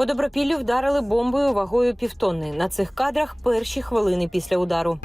По добропіллю вдарили бомбою вагою півтонни. На цих кадрах перші хвилини після удару.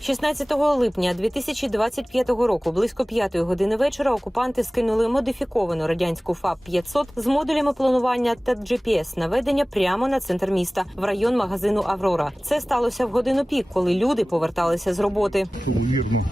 16 липня 2025 року, близько 5 години вечора, окупанти скинули модифіковану радянську ФАП 500 з модулями планування та GPS наведення прямо на центр міста в район магазину Аврора. Це сталося в годину пік, коли люди поверталися з роботи. вірно.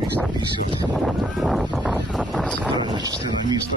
250. Центральна частина міста.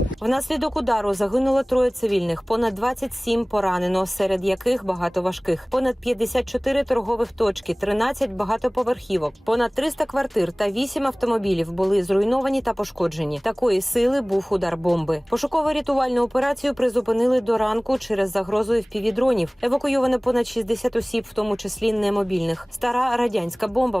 Внаслідок удару загинуло троє цивільних, понад 27 поранено, серед яких багато важких, понад 54 торгових точки, 13 багатоповерхівок, понад 300 квартир та 8 автомобілів були зруйновані та пошкоджені. Такої сили був удар бомби. Пошуково-рятувальну операцію призупинили до ранку через загрозу впівдронів. Евакуйовано понад 60 осіб, в тому числі немобільних. Стара радянська бомба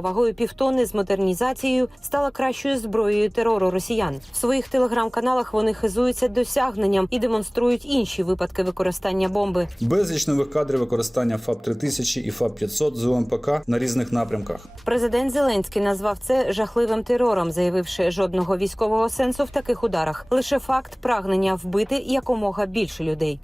вагою півтонни з модернізацією стала кращою зброєю терору росіян. В своїх телеграм-каналах вони хизуються досягненням і демонструють інші випадки використання бомби. Безліч нових кадрів використання ФАП 3000 і ФАП 500 з УМПК на різних напрямках. Президент Зеленський назвав це жахливим терором, заявивши жодного військового сенсу в таких ударах. Лише факт прагнення вбити якомога більше людей.